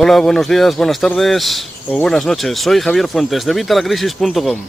Hola, buenos días, buenas tardes o buenas noches. Soy Javier Fuentes de Vitalacrisis.com.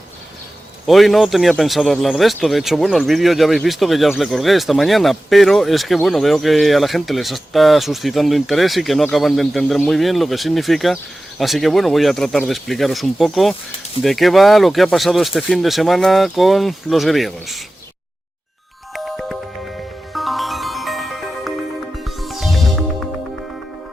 Hoy no tenía pensado hablar de esto, de hecho, bueno, el vídeo ya habéis visto que ya os le colgué esta mañana, pero es que, bueno, veo que a la gente les está suscitando interés y que no acaban de entender muy bien lo que significa, así que, bueno, voy a tratar de explicaros un poco de qué va lo que ha pasado este fin de semana con los griegos.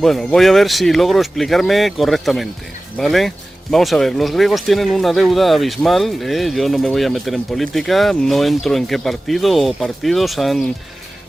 Bueno, voy a ver si logro explicarme correctamente, ¿vale? Vamos a ver, los griegos tienen una deuda abismal, ¿eh? yo no me voy a meter en política, no entro en qué partido o partidos han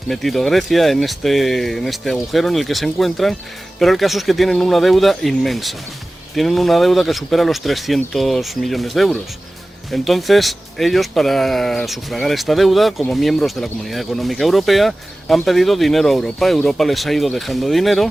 metido a Grecia en este, en este agujero en el que se encuentran, pero el caso es que tienen una deuda inmensa, tienen una deuda que supera los 300 millones de euros. Entonces, ellos para sufragar esta deuda, como miembros de la Comunidad Económica Europea, han pedido dinero a Europa. Europa les ha ido dejando dinero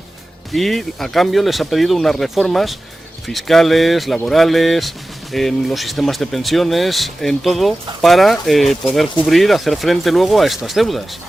y a cambio les ha pedido unas reformas fiscales, laborales, en los sistemas de pensiones, en todo, para eh, poder cubrir, hacer frente luego a estas deudas.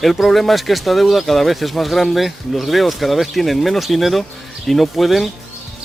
El problema es que esta deuda cada vez es más grande, los griegos cada vez tienen menos dinero y no pueden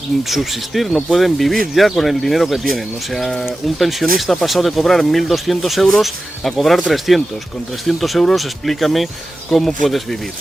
mm, subsistir, no pueden vivir ya con el dinero que tienen. O sea, un pensionista ha pasado de cobrar 1.200 euros a cobrar 300. Con 300 euros explícame cómo puedes vivir.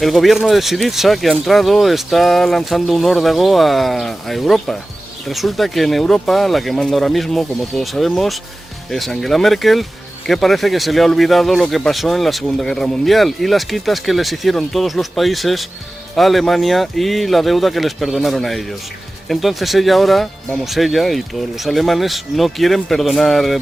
El gobierno de Siriza, que ha entrado, está lanzando un órdago a, Europa. Resulta que en Europa la que manda ahora mismo, como todos sabemos, es Angela Merkel, que parece que se le ha olvidado lo que pasó en la Segunda Guerra Mundial y las quitas que les hicieron todos los países a Alemania y la deuda que les perdonaron a ellos. Entonces ella ahora, vamos ella y todos los alemanes, no quieren perdonar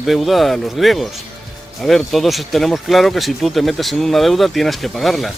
deuda a los griegos. A ver, todos tenemos claro que si tú te metes en una deuda tienes que pagarla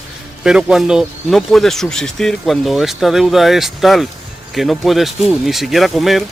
pero cuando no puedes subsistir, cuando esta deuda es tal que no puedes tú ni siquiera comer,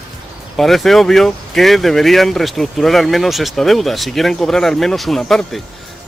parece obvio que deberían reestructurar al menos esta deuda, si quieren cobrar al menos una parte.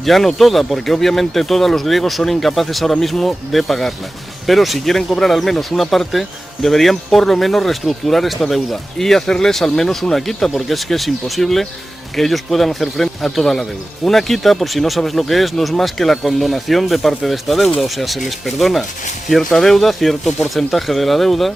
Ya no toda, porque obviamente todos los griegos son incapaces ahora mismo de pagarla. Pero si quieren cobrar al menos una parte, deberían por lo menos reestructurar esta deuda y hacerles al menos una quita, porque es que es imposible que ellos puedan hacer frente a toda la deuda. Una quita, por si no sabes lo que es, no es más que la condonación de parte de esta deuda, o sea, se les perdona cierta deuda, cierto porcentaje de la deuda,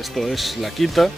esto es la quita,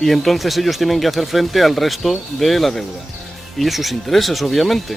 y entonces ellos tienen que hacer frente al resto de la deuda. Y sus intereses, obviamente.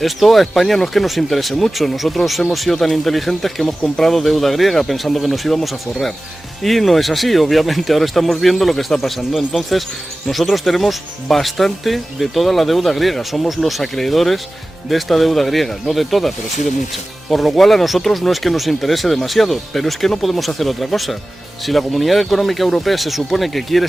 Esto a España no es que nos interese mucho, nosotros hemos sido tan inteligentes que hemos comprado deuda griega pensando que nos íbamos a forrar. Y no es así, obviamente ahora estamos viendo lo que está pasando. Entonces nosotros tenemos bastante de toda la deuda griega, somos los acreedores de esta deuda griega, no de toda, pero sí de mucha. Por lo cual a nosotros no es que nos interese demasiado, pero es que no podemos hacer otra cosa. Si la Comunidad Económica Europea se supone que quiere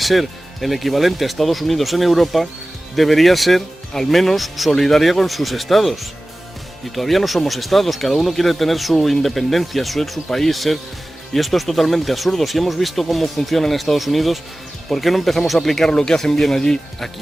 ser el equivalente a Estados Unidos en Europa, debería ser al menos solidaria con sus estados. Y todavía no somos estados, cada uno quiere tener su independencia, ser su país, ser... Y esto es totalmente absurdo. Si hemos visto cómo funciona en Estados Unidos, ¿por qué no empezamos a aplicar lo que hacen bien allí, aquí?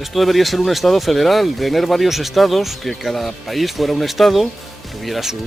Esto debería ser un estado federal, tener varios estados, que cada país fuera un estado, tuviera sus,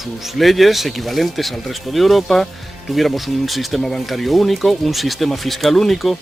sus, leyes equivalentes al resto de Europa, tuviéramos un sistema bancario único, un sistema fiscal único,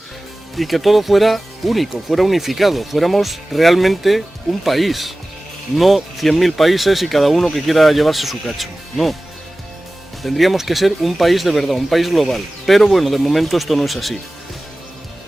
y que todo fuera único, fuera unificado, fuéramos realmente un país, no 100.000 países y cada uno que quiera llevarse su cacho, no. Tendríamos que ser un país de verdad, un país global. Pero bueno, de momento esto no es así.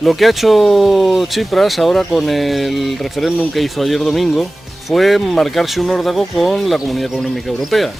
Lo que ha hecho Chipras ahora con el referéndum que hizo ayer domingo fue marcarse un órdago con la Comunidad Económica Europea.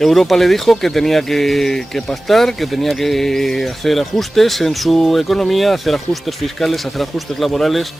Europa le dijo que tenía que, pactar, que tenía que hacer ajustes en su economía, hacer ajustes fiscales, hacer ajustes laborales,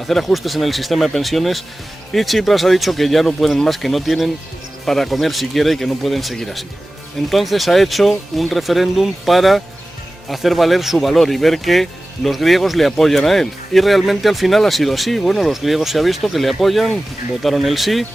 hacer ajustes en el sistema de pensiones y Chipras ha dicho que ya no pueden más, que no tienen para comer siquiera y que no pueden seguir así. Entonces ha hecho un referéndum para hacer valer su valor y ver que los griegos le apoyan a él. Y realmente al final ha sido así. Bueno, los griegos se ha visto que le apoyan, votaron el sí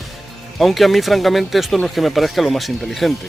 aunque a mí francamente esto no es que me parezca lo más inteligente.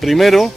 Primero,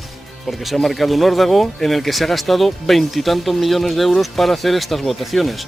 porque se ha marcado un órdago en el que se ha gastado veintitantos millones de euros para hacer estas votaciones.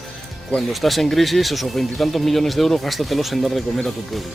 Cuando estás en crisis, esos veintitantos millones de euros gástatelos en dar de comer a tu pueblo.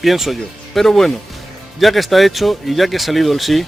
pienso yo. Pero bueno, ya que está hecho y ya que ha salido el sí,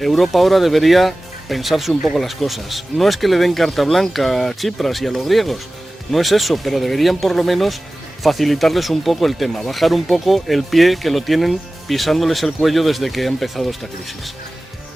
Europa ahora debería pensarse un poco las cosas. No es que le den carta blanca a Chipras y a los griegos, no es eso, pero deberían por lo menos facilitarles un poco el tema, bajar un poco el pie que lo tienen pisándoles el cuello desde que ha empezado esta crisis.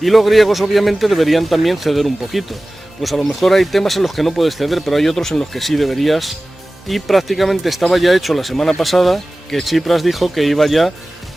Y los griegos obviamente deberían también ceder un poquito. Pues a lo mejor hay temas en los que no puedes ceder, pero hay otros en los que sí deberías. Y prácticamente estaba ya hecho la semana pasada que Chipras dijo que iba ya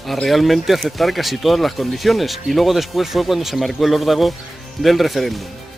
a realmente aceptar casi todas las condiciones. Y luego después fue cuando se marcó el órdago del referéndum.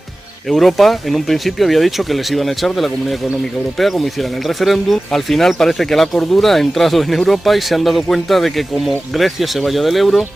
Europa en un principio había dicho que les iban a echar de la Comunidad Económica Europea como hicieran el referéndum. Al final parece que la cordura ha entrado en Europa y se han dado cuenta de que como Grecia se vaya del euro,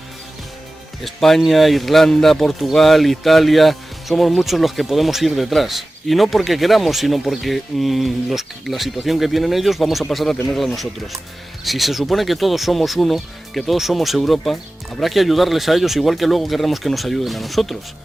España, Irlanda, Portugal, Italia, somos muchos los que podemos ir detrás. Y no porque queramos, sino porque mm, la situación que tienen ellos vamos a pasar a tenerla nosotros. Si se supone que todos somos uno, que todos somos Europa, habrá que ayudarles a ellos igual que luego querremos que nos ayuden a nosotros.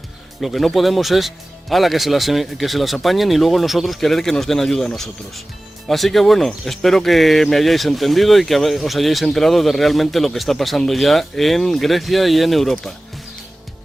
Lo que no podemos es a la que se las, que se las apañen y luego nosotros querer que nos den ayuda a nosotros. Así que bueno, espero que me hayáis entendido y que os hayáis enterado de realmente lo que está pasando ya en Grecia y en Europa.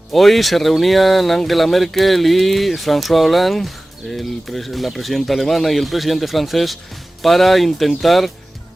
Hoy se reunían Angela Merkel y François Hollande, la presidenta alemana y el presidente francés, para intentar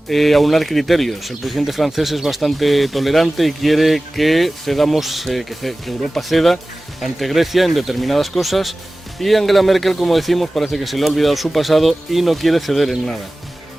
eh, aunar criterios. El presidente francés es bastante tolerante y quiere que cedamos, eh, que, Europa ceda ante Grecia en determinadas cosas. Y Angela Merkel, como decimos, parece que se le ha olvidado su pasado y no quiere ceder en nada.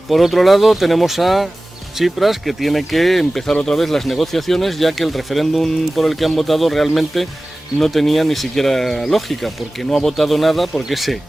Por otro lado, tenemos a Chipras, que tiene que empezar otra vez las negociaciones, ya que el referéndum por el que han votado realmente no tenía ni siquiera lógica, porque no ha votado nada, porque sé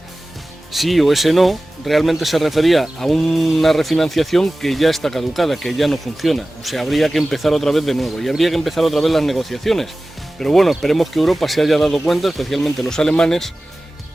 sí o ese no realmente se refería a una refinanciación que ya está caducada, que ya no funciona. O sea, habría que empezar otra vez de nuevo y habría que empezar otra vez las negociaciones. Pero bueno, esperemos que Europa se haya dado cuenta, especialmente los alemanes,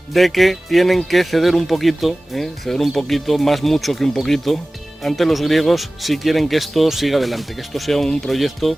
de que tienen que ceder un poquito, ¿eh? ceder un poquito, más mucho que un poquito, ante los griegos si quieren que esto siga adelante, que esto sea un proyecto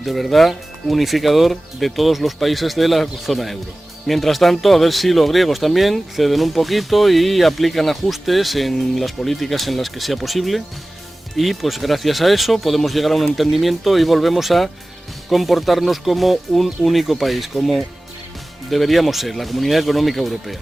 de verdad unificador de todos los países de la zona euro. Mientras tanto, a ver si los griegos también ceden un poquito y aplican ajustes en las políticas en las que sea posible. Y pues gracias a eso podemos llegar a un entendimiento y volvemos a comportarnos como un único país, como deberíamos ser, la Comunidad Económica Europea.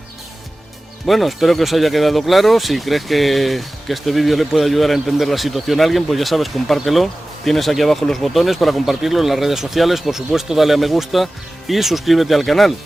Bueno, espero que os haya quedado claro. Si crees que, este vídeo le puede ayudar a entender la situación a alguien, pues ya sabes, compártelo. Tienes aquí abajo los botones para compartirlo en las redes sociales. Por supuesto, dale a me gusta y suscríbete al canal.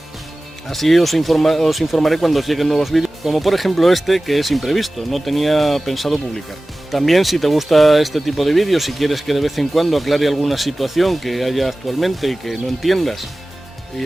Así os, informaré cuando os lleguen nuevos vídeos, como por ejemplo este que es imprevisto, no tenía pensado publicar. También si te gusta este tipo de vídeos, si quieres que de vez en cuando aclare alguna situación que haya actualmente y que no entiendas,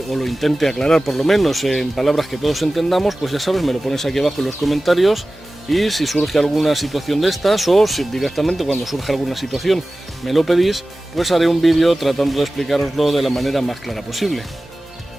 o lo intente aclarar por lo menos en palabras que todos entendamos, pues ya sabes, me lo pones aquí abajo en los comentarios y si surge alguna situación de estas o si directamente cuando surge alguna situación me lo pedís, pues haré un vídeo tratando de explicaroslo de la manera más clara posible.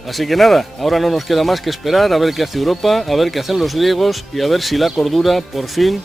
Así que nada, ahora no nos queda más que esperar a ver qué hace Europa, a ver qué hacen los griegos y a ver si la cordura por fin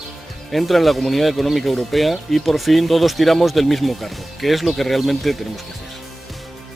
entra en la Comunidad Económica Europea y por fin todos tiramos del mismo carro, que es lo que realmente tenemos que hacer.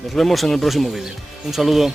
Nos vemos en el próximo vídeo. Un saludo.